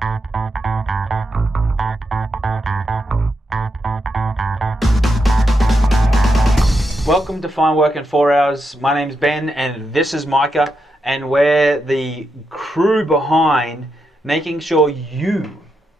Welcome to Find Work in Four Hours. My name's Ben, and this is Micah, and we're the crew behind making sure you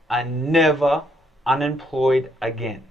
are never unemployed again.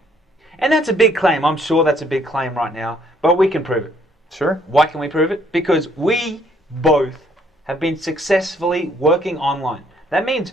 And that's a big claim. I'm sure that's a big claim right now, but we can prove it. Sure. Why can we prove it? Because we both have been successfully working online. That means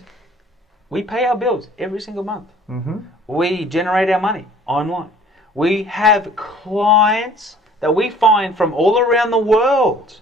we pay our bills every single month. Mm-hmm. We generate our money online. We have clients that we find from all around the world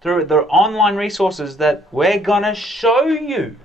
through the online resources that we're going to show you.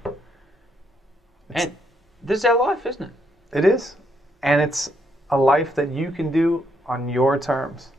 And this is our life, isn't it? It is. And it's a life that you can do on your terms,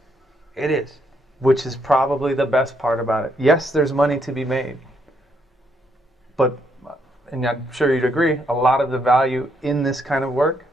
It is. which is probably the best part about it. Yes, there's money to be made. But, and I'm sure you'd agree, a lot of the value in this kind of work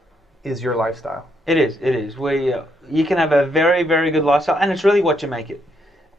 is your lifestyle. It is. It is. We uh, you can have a very very good lifestyle, and it's really what you make it.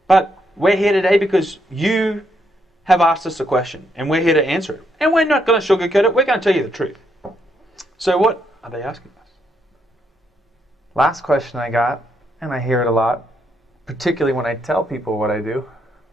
But we're here today because you have asked us a question, and we're here to answer it. And we're not going to sugarcoat it. We're going to tell you the truth. So what are they asking us? Last question I got, and I hear it a lot, particularly when I tell people what I do.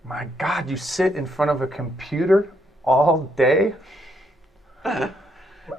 My God, you sit in front of a computer all day?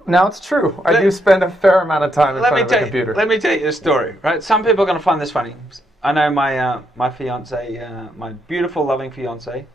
Now it's true. I do spend a fair amount of time in let front me of a computer. you. Let me tell you a story. Right. Some people are going to find this funny. I know my uh, my fiance, uh, my beautiful loving fiance.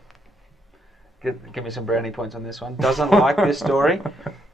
Give, give me some brownie points on this one. Doesn't like this story,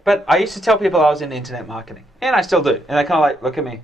but I used to tell people I was in internet marketing, and I still do. And they kind of like look at me.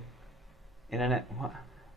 Internet what?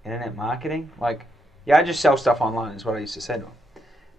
Internet marketing? Like, yeah, I just sell stuff online. Is what I used to say to them.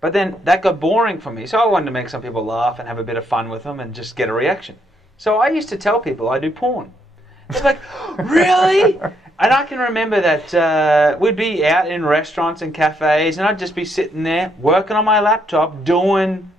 But then that got boring for me, so I wanted to make some people laugh and have a bit of fun with them and just get a reaction. So I used to tell people I do porn. They're like, really? And I can remember that uh, we'd be out in restaurants and cafes, and I'd just be sitting there working on my laptop doing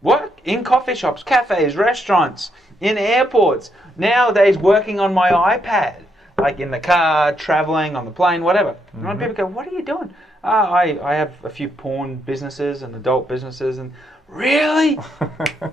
work in coffee shops, cafes, restaurants, in airports. Nowadays, working on my iPad, like in the car, traveling, on the plane, whatever. And people go, What are you doing? Uh, I, I have a few porn businesses and adult businesses, and really? and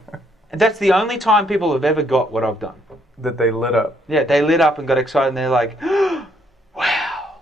that's the only time people have ever got what I've done. that they lit up. Yeah, they lit up and got excited, and they're like, "Wow!"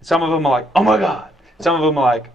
Some of them are like, "Oh my god!" Some of them are like,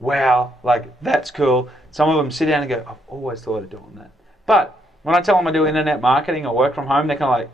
"Wow!" Like that's cool. Some of them sit down and go, "I've always thought of doing that." But when I tell them I do internet marketing or work from home, they're kind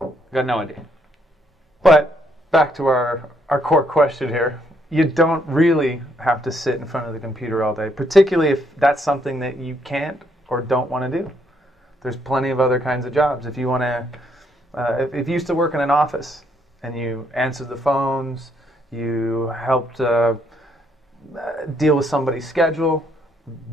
of like, got no idea." But back to our, our core question here. You don't really have to sit in front of the computer all day, particularly if that's something that you can't or don't want to do. There's plenty of other kinds of jobs. If you want to, uh, if, if you used to work in an office and you answered the phones, you helped uh, uh, deal with somebody's schedule,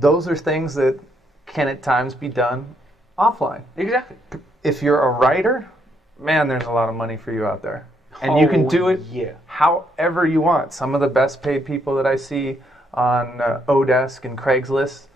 those are things that can at times be done offline Exactly. if you're a writer, man, there's a lot of money for you out there. And you can do it Yeah. however you want. Some of the best paid people that I see on uh, Odesk and Craigslist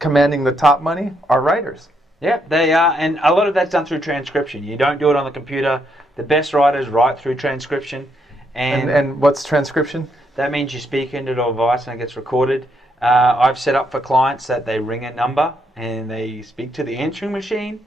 commanding the top money are writers. Yeah, they are, and a lot of that's done through transcription. You don't do it on the computer. The best writers write through transcription, And, and what's transcription? That means you speak into a device and it gets recorded. Uh, I've set up for clients that they ring a number and they speak to the answering machine,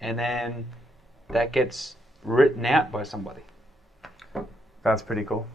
and then that gets written out by somebody. That's pretty cool.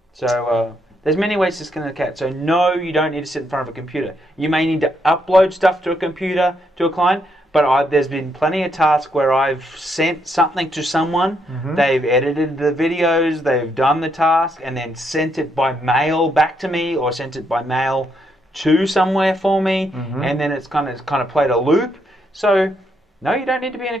So uh, there's many ways to skin the cat. So no, you don't need to sit in front of a computer. You may need to upload stuff to a computer to a client, but I, there's been plenty of tasks where I've sent something to someone. They've edited the videos, they've done the task, and then sent it by mail back to me, or sent it by mail to somewhere for me, and then it's kind of it's kind of played a loop. So no, you don't need to be in a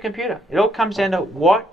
computer. It all comes down to what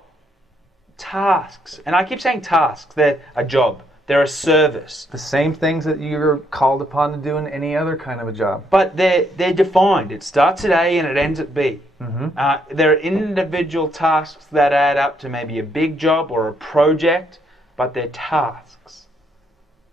tasks, and I keep saying tasks. They're a job. They're a service. The same things that you're called upon to do in any other kind of a job. but they're they're defined. It starts at A and it ends at B. Mm-hmm. Uh, there are individual tasks that add up to maybe a big job or a project, but they're tasks.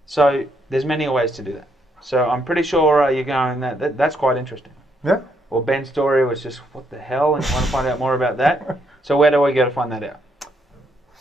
So there's many ways to do that. So I'm pretty sure uh, you're going that, that that's quite interesting. Yeah. Well, Ben's story was just what the hell, and you want to find out more about that. So where do we go to find that out?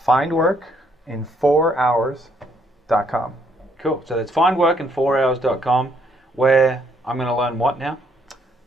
Find work in four hours.com. Cool. So that's findworkin4hours.com, where I'm going to learn what now?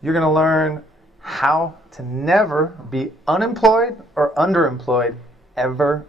You're going to learn how to never be unemployed or underemployed ever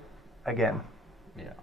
again. Yeah.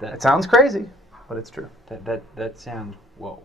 It sounds crazy, but it's true. That that that sounds whoa.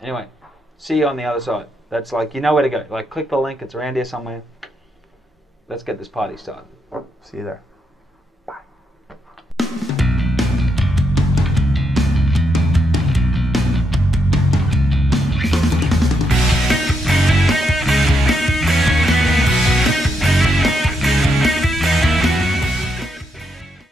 Anyway, see you on the other side. That's like you know where to go. Like click the link. It's around here somewhere. Let's get this party started. Oh, see you there.